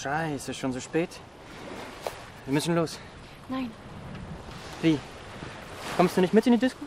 Scheiße, schon so spät. Wir müssen los. Nein, Wie? Kommst du nicht mit in die Disco?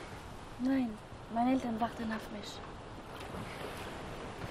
nein. Meine Eltern warten auf mich.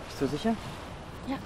Bist du sicher? Ja.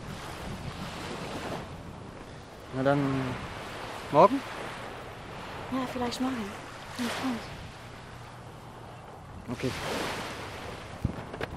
Na dann. Morgen? Ja, vielleicht morgen. Mein Freund. Okay.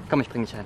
Komm, ich bring dich heim.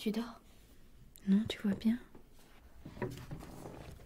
Tu dors Non, tu vois bien.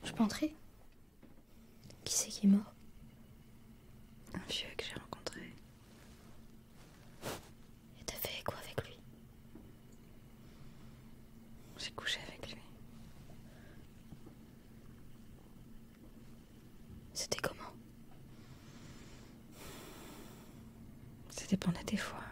Je peux entrer? Qui c'est qui est mort? Un vieux que j'ai rencontré. Et t'as fait quoi avec lui? J'ai couché avec lui. C'était comment? Ça dépendait des fois.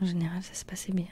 En général, ça se passait bien.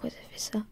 Pourquoi t'as fait ça?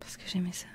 Parce que j'aimais ça.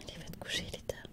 Allez, va te coucher, il est tard.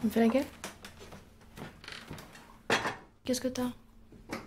Tu me fais la gueule Qu'est-ce que t'as Tu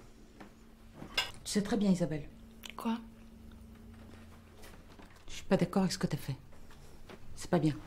sais très bien, Isabelle. Quoi? Je suis pas d'accord avec ce que t'as fait. C'est pas bien.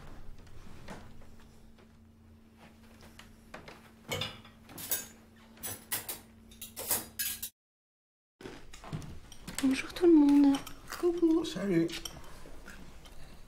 Bonjour tout le monde. Coucou. Salut.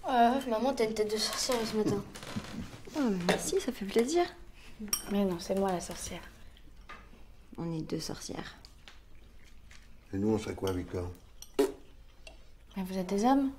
Euh, maman, t'as une tête de sorcière ce matin. Oh, merci, ça fait plaisir. Mais non, c'est moi la sorcière. On est deux sorcières. Et nous, on serait quoi, Victor? Mais vous êtes des hommes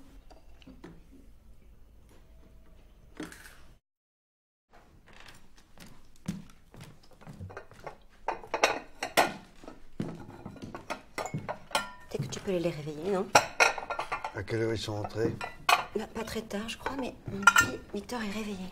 Peut-être que tu peux les réveiller, non? À quelle heure ils sont rentrés? Bah, Pas très tard, je crois, mais mon petit Victor est réveillé.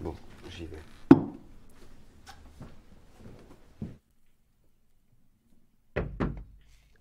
Bon, j'y vais.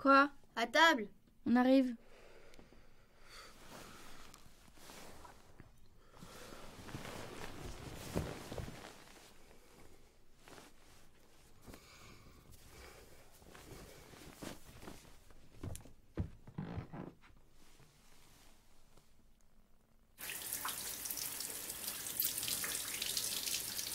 Quoi? À table On arrive.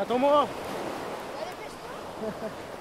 Attends-moi. Tu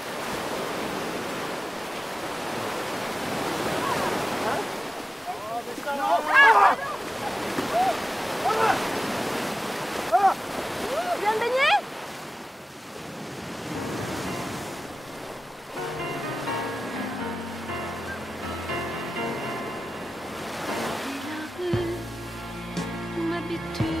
to